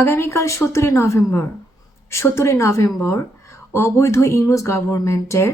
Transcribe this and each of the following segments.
আগামীকাল সতেরোই নভেম্বর। সতেরোই নভেম্বর অবৈধ ইংরেজ গভর্নমেন্টের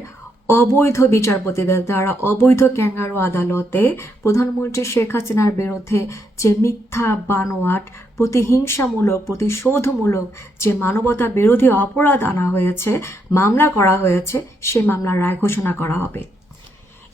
অবৈধ বিচারপতিদের দ্বারা অবৈধ ক্যাঙ্গারু আদালতে প্রধানমন্ত্রী শেখ হাসিনার বিরুদ্ধে যে মিথ্যা বানোয়াট, প্রতিহিংসামূলক, প্রতিশোধমূলক যে মানবতা বিরোধী অপরাধ আনা হয়েছে, মামলা করা হয়েছে সে মামলার রায় ঘোষণা করা হবে।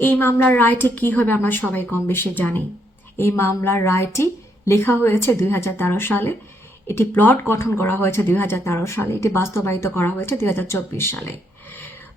এই মামলার রায়টি কি হবে আমরা সবাই কম বেশি জানি। এই মামলার রায়টি লেখা হয়েছে দুই হাজার তেরো সালে। এটি প্লট গঠন করা হয়েছে দুই হাজার তেরো সালে, এটি বাস্তবায়িত করা হয়েছে দুই হাজার চব্বিশ সালে।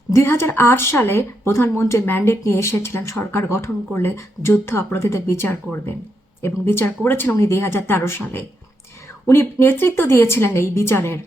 দুই হাজার আট সালে প্রধানমন্ত্রী ম্যান্ডেট নিয়ে এসেছিলেন সরকার গঠন করলে যুদ্ধ অপরাধীদের বিচার করবেন এবং বিচার করেছেন উনি দুই হাজার তেরো সালে। উনি নেতৃত্ব দিয়েছিলেন এই বিচারের।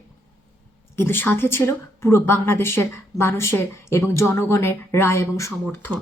কিন্তু সাথে ছিল পুরো বাংলাদেশের মানুষের এবং জনগণের রায় এবং সমর্থন।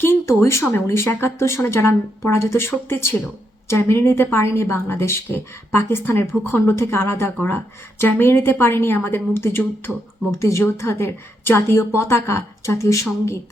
কিন্তু ওই সময় উনিশশো একাত্তর সালে যারা পরাজিত শক্তি ছিল যারা মেনে নিতে পারেনি বাংলাদেশকে, পাকিস্তানের ভূখণ্ড থেকে আলাদা করা, যারা মেনে নিতে পারেনি আমাদের মুক্তিযুদ্ধ, মুক্তিযোদ্ধাদের জাতীয় পতাকা, জাতীয় সংগীত।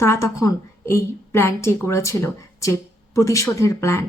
তারা তখন এই প্ল্যানটি করেছিল যে প্রতিশোধের প্ল্যান।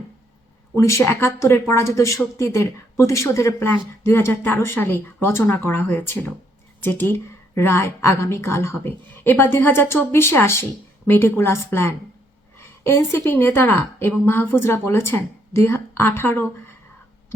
উনিশশো একাত্তরের পরাজিত শক্তিদের প্রতিশোধের প্ল্যান দুই হাজার তেরো সালে রচনা করা হয়েছিল, যেটি রায় আগামীকাল হবে। এবার দুই হাজার চব্বিশে আসি মেটিকুলাস প্ল্যান। এনসিপি নেতারা এবং মাহফুজরা বলেছেন দুই আঠারো,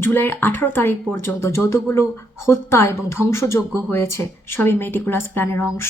জুলাইয়ের আঠারো তারিখ পর্যন্ত যতগুলো হত্যা এবং ধ্বংসযোগ্য হয়েছে, সবই মেটিকুলাস প্ল্যানের অংশ।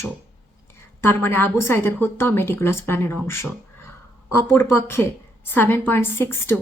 তার মানে আবু সাইদের হত্যাও মেটিকুলাস প্ল্যানের অংশ। অপরপক্ষে seven point six two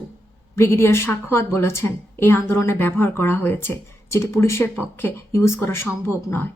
brigadier সাক্ষাৎ বলেছেন, এই আন্দোলনে ব্যবহার করা হয়েছে, যেটি পুলিশের পক্ষে ইউজ করা সম্ভব নয়।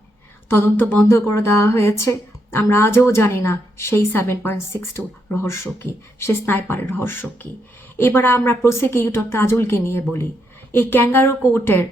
তদন্ত বন্ধ করে দেওয়া হয়েছে আমরা আজও জানি না সেই সেভেন পয়েন্ট সিক্স টু রহস্য কী, সে স্নাইপারের রহস্য কী। এবার আমরা প্রসিকিউটর তাজুলকে নিয়ে বলি। এই ক্যাঙ্গারো কোর্টের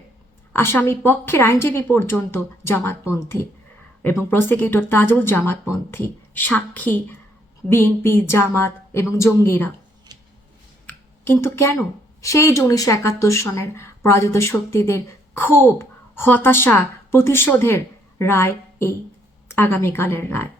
আসামি পক্ষের আইনজীবী পর্যন্ত জামাতপন্থী এবং প্রসিকিউটর তাজুল জামাতপন্থী, সাক্ষী, বিএনপি, জামাত এবং জঙ্গিরা। কিন্তু কেন? সেই যে উনিশশো একাত্তর সনের পরাজিত শক্তিদের ক্ষোভ, হতাশা, প্রতিশোধের রায় এই আগামীকালের রায়।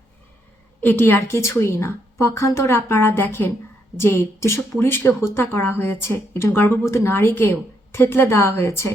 এটি আর কিছুই না। পক্ষান্তরে আপনারা দেখেন যে যেসব পুলিশকে হত্যা করা হয়েছে, একজন গর্ভবতী নারীকেও থেতলে দেওয়া হয়েছে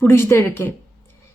পুলিশদেরকে।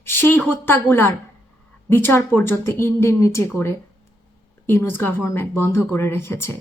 সেই হত্যাগুলার বিচার পর্যন্ত ইন্ডিমিটি করে ইউনুস গভর্নমেন্ট বন্ধ করে রেখেছে।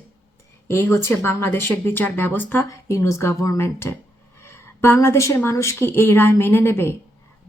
এই হচ্ছে বাংলাদেশের বিচার ব্যবস্থা ইউনুস গভর্নমেন্টের। বাংলাদেশের মানুষ কি এই রায় মেনে নেবে?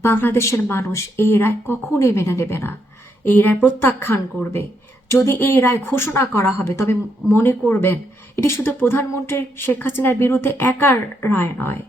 বাংলাদেশের মানুষ এই রায় কখনোই মেনে নেবে না। এই রায় প্রত্যাখ্যান করবে। যদি এই রায় ঘোষণা করা হবে, তবে মনে করবেন, এটি শুধু প্রধানমন্ত্রী শেখ হাসিনার বিরুদ্ধে একার রায় নয়।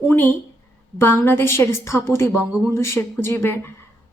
উনি বাংলাদেশের স্থপতি বঙ্গবন্ধু শেখ মুজিবের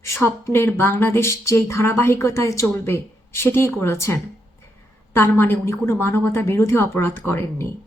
স্বপ্নের বাংলাদেশ যেই ধারাবাহিকতায় চলবে, সেটিই করেছেন। তার মানে উনি কোনো মানবতা বিরোধী অপরাধ করেননি।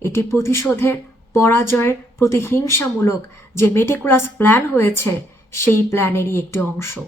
এটি প্রতিশোধের পরাজয়ের প্রতিহিংসামূলক যে মেটিকুলাস প্ল্যান হয়েছে, সেই প্ল্যানেরই একটি অংশ।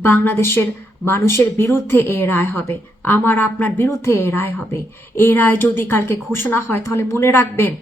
বাংলাদেশের মানুষের বিরুদ্ধে এ রায় হবে। আমার আপনার বিরুদ্ধে এ রায় হবে। এ রায় যদি কালকে ঘোষণা হয়, তাহলে মনে রাখবেন,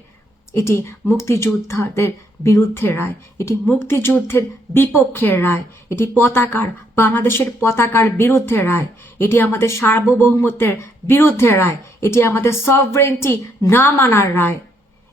এটি মুক্তিযোদ্ধাদের বিরুদ্ধে রায়। এটি মুক্তিযুদ্ধের বিপক্ষের রায়। এটি পতাকার, বাংলাদেশের পতাকার বিরুদ্ধে রায়। এটি আমাদের সার্বভৌমত্বের বিরুদ্ধে রায়। এটি আমাদের সভরেন্টি না মানার রায়।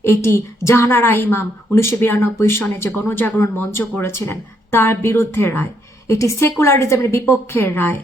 এটি জাহানারা ইমাম উনিশশো বিরানব্বই সনে যে গণজাগরণ মঞ্চ করেছিলেন, তার বিরুদ্ধে রায়। এটি সেকুলারিজমের বিপক্ষের রায়।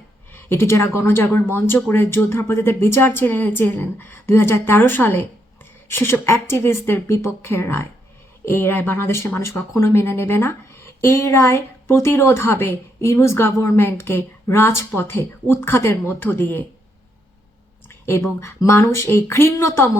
এটি যারা গণজাগরণ মঞ্চ করে যোদ্ধাপতিদের বিচার চেয়েছিলেন দুই হাজার তেরো সালে, সেসব অ্যাক্টিভিস্টদের বিপক্ষের রায়। এই রায় বাংলাদেশের মানুষ কখনো মেনে নেবে না। এই রায় প্রতিরোধ হবে ইউনুস গভর্নমেন্টকে রাজপথে উৎখাতের মধ্য দিয়ে। এবং মানুষ এই ঘৃণ্যতম,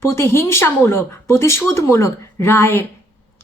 প্রতিহিংসামূলক, প্রতিশোধমূলক রায়ের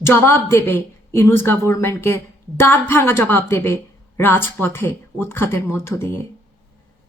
জবাব দেবে, ইউনুস গভর্নমেন্টকে দাঁত ভাঙা জবাব দেবে। রাজপথে উৎখাতের মধ্য দিয়ে।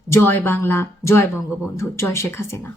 জয় বাংলা জয় বঙ্গবন্ধু জয় শেখ হাসিনা।